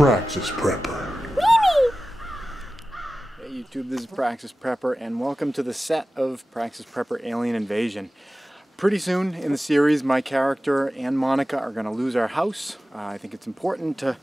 Praxis Prepper. Hey YouTube, this is Praxis Prepper and welcome to the set of Praxis Prepper Alien Invasion. Pretty soon in the series, my character and Monica are going to lose our house. Uh, I think it's important to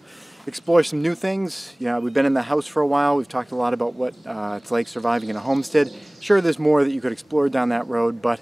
explore some new things. Yeah, we've been in the house for a while. We've talked a lot about what uh, it's like surviving in a homestead. Sure, there's more that you could explore down that road, but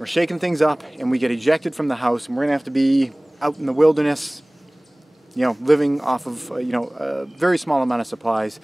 we're shaking things up and we get ejected from the house and we're going to have to be out in the wilderness you know, living off of, uh, you know, a very small amount of supplies.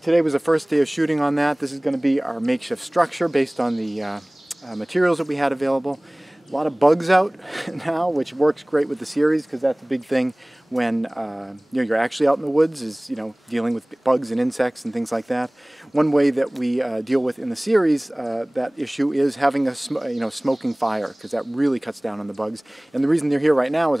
Today was the first day of shooting on that. This is going to be our makeshift structure based on the uh, uh, materials that we had available. A lot of bugs out now, which works great with the series because that's a big thing when uh, you know, you're actually out in the woods is you know dealing with bugs and insects and things like that. One way that we uh, deal with in the series uh, that issue is having a you know smoking fire because that really cuts down on the bugs. And the reason they're here right now is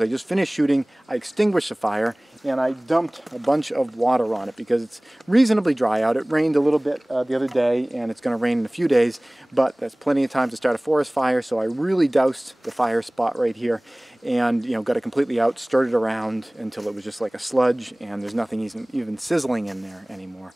I just finished shooting, I extinguished the fire, and I dumped a bunch of water on it because it's reasonably dry out. It rained a little bit uh, the other day, and it's going to rain in a few days, but that's plenty of time to start a forest fire. So I really doused the fire spot right here and you know got it completely out, stirred it around until it was just like a sludge and there's nothing even, even sizzling in there anymore.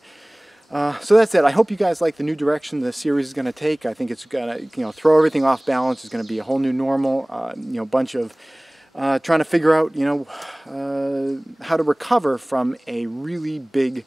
Uh, so that's it. I hope you guys like the new direction the series is going to take. I think it's going to you know throw everything off balance. It's going to be a whole new normal. Uh, you know, bunch of uh, trying to figure out you know uh, how to recover from a really big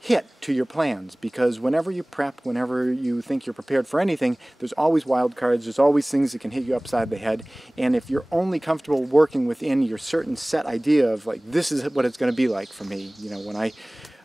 hit to your plans because whenever you prep, whenever you think you're prepared for anything, there's always wild cards, there's always things that can hit you upside the head. And if you're only comfortable working within your certain set idea of like, this is what it's going to be like for me, you know, when I,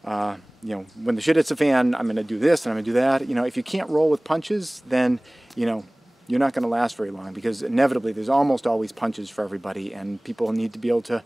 uh, you know, when the shit hits a fan, I'm going to do this and I'm going to do that. You know, if you can't roll with punches, then, you know, you're not going to last very long because inevitably there's almost always punches for everybody and people need to be able to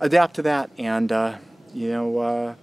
adapt to that and, uh, you know, uh,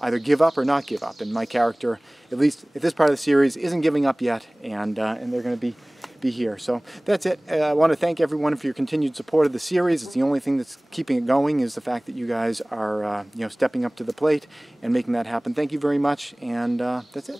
either give up or not give up. And my character, at least at this part of the series, isn't giving up yet, and uh, and they're going to be be here. So that's it. Uh, I want to thank everyone for your continued support of the series. It's the only thing that's keeping it going is the fact that you guys are uh, you know stepping up to the plate and making that happen. Thank you very much, and uh, that's it.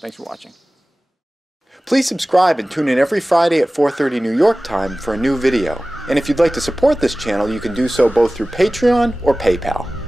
Thanks for watching. Please subscribe and tune in every Friday at 4.30 New York time for a new video. And if you'd like to support this channel, you can do so both through Patreon or PayPal.